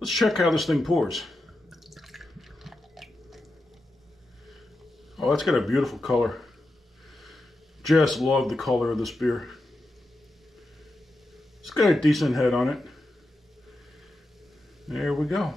Let's check how this thing pours. Oh, that's got a beautiful color. Just love the color of this beer. It's got a decent head on it. There we go.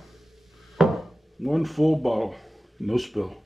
One full bottle, no spill.